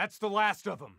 That's the last of them.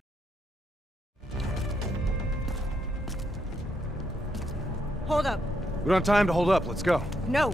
Hold up. We don't have time to hold up. Let's go. No.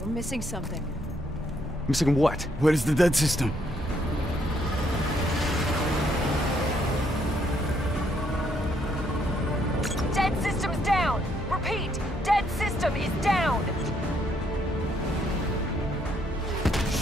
We're missing something. Missing what? Where's the dead system? Dead system's down! Repeat, dead system is down!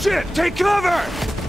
Shit! Take cover!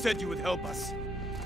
Said you would help us.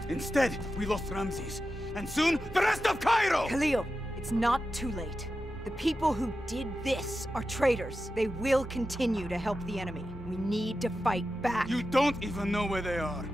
Instead, we lost Ramses. And soon, the rest of Cairo! Khalil, it's not too late. The people who did this are traitors. They will continue to help the enemy. We need to fight back. You don't even know where they are.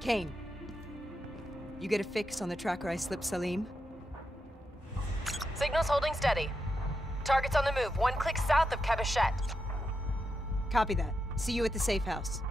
Kane, you get a fix on the tracker I slipped Salim? Signal's holding steady. Target's on the move, one click south of Cabochette. Copy that. See you at the safe house.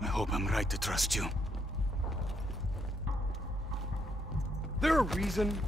I hope I'm right to trust you. There a reason?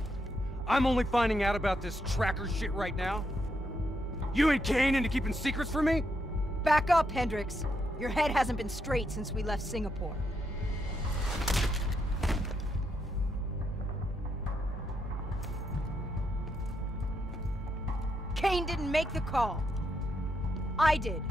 I'm only finding out about this tracker shit right now? You and Kane into keeping secrets from me? Back up, Hendricks. Your head hasn't been straight since we left Singapore. Kane didn't make the call. I did.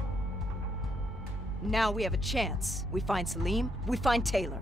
Now we have a chance. We find Salim, we find Taylor.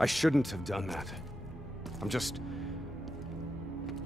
I shouldn't have done that. I'm just...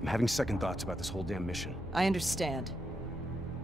I'm having second thoughts about this whole damn mission. I understand.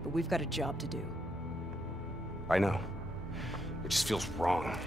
But we've got a job to do. I know. It just feels wrong.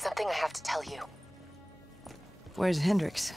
Something I have to tell you. Where's Hendricks?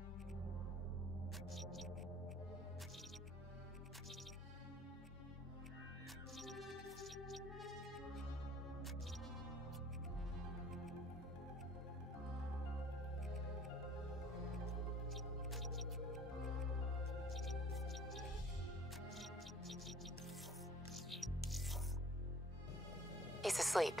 He's asleep.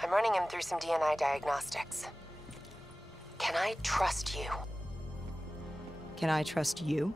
I'm running him through some DNI diagnostics. Can I trust you? Can I trust you?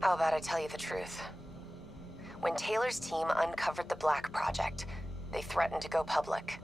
How about I tell you the truth? When Taylor's team uncovered the Black Project, they threatened to go public.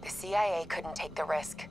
The CIA couldn't take the risk.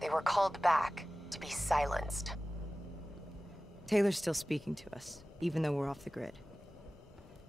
They were called back to be silenced. Taylor's still speaking to us, even though we're off the grid.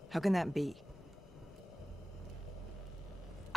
How can that be?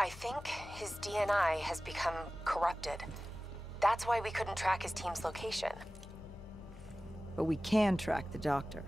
I think his DNI has become corrupted. That's why we couldn't track his team's location. But we can track the doctor.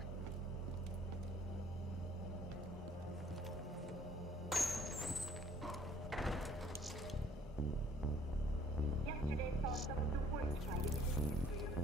Yesterday saw some of the worst fighting in the history of the